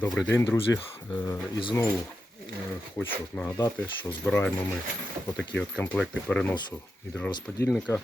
Добрий день, друзі. Е, І знову е, хочу нагадати, що збираємо ми отакі от комплекти переносу гідророзподільника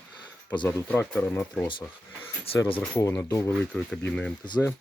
позаду трактора на тросах. Це розраховано до великої кабіни МТЗ. Е,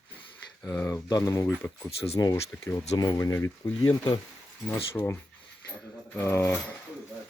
В даному випадку це знову ж таки от замовлення від клієнта нашого.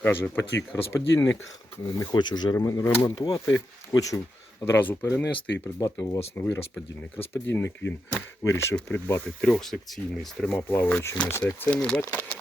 Каже, потік розподільник, не хочу вже ремонтувати, хочу одразу перенести і придбати у вас новий розподільник. Розподільник він вирішив придбати трьохсекційний з трьома плаваючими секціями.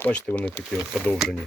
Бачите, вони такі подовжені.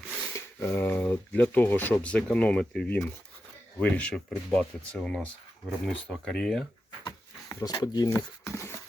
Е, Для того, щоб зекономити, він вирішив придбати це у нас виробництво Корея. Розподільник.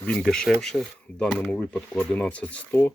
Він дешевше, в даному випадку 11100.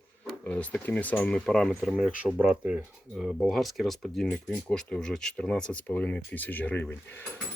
Е, З такими самими параметрами, якщо брати е, болгарський розподільник, він коштує вже 14,5 тисяч гривень.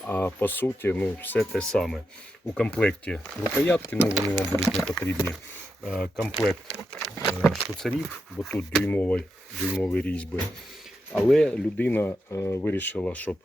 А по суті, ну, все те саме. У комплекті рукоятки, ну вони вам будуть не потрібні. Е, Комплект штуцерів, бо тут дюймові, дюймові різьби. Але людина вирішила, щоб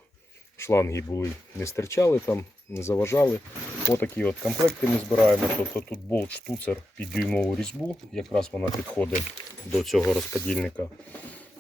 шланги були не стирчали там, не заважали. Отакі от комплекти ми збираємо. Тобто тут болт штуцер під дюймову різьбу, якраз вона підходить до цього розподільника.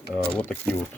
Отакі от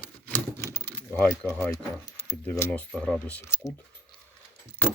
гайка-гайка під 90 градусів кут.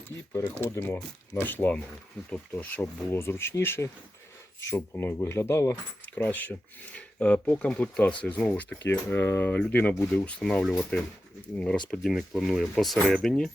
І переходимо на шлангу. Ну, тобто, щоб було зручніше, щоб воно виглядало краще. Е, По комплектації, знову ж таки, е, людина буде встановлювати розподільник планує посередині.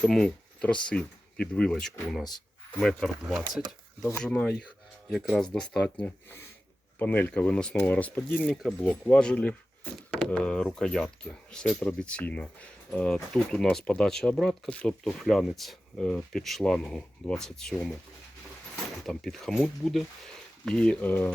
Тому траси під вилочку у нас метр двадцять довжина їх якраз достатньо. Панелька виносного розподільника, блок важелів, е, рукоятки. Все традиційно. Тут у нас подача обратка, тобто флянець під шлангу 27 там під хамут буде. І е,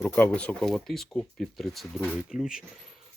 рука високого тиску під 32 ключ.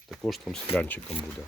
Також там з флянчиком буде.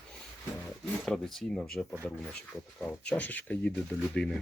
Е, І традиційно вже подаруночок. Отака от чашечка їде до людини.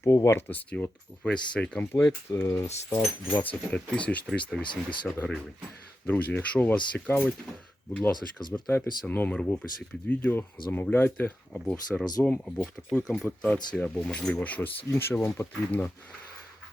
По вартості от весь цей комплект е, став 25 тисяч 380 гривень. Друзі, якщо вас цікавить, будь ласка, звертайтеся, номер в описі під відео, замовляйте або все разом, або в такій комплектації, або, можливо, щось інше вам потрібно.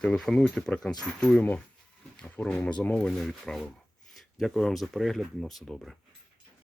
Телефонуйте, проконсультуємо, оформимо замовлення, відправимо. Дякую вам за перегляд. На все добре.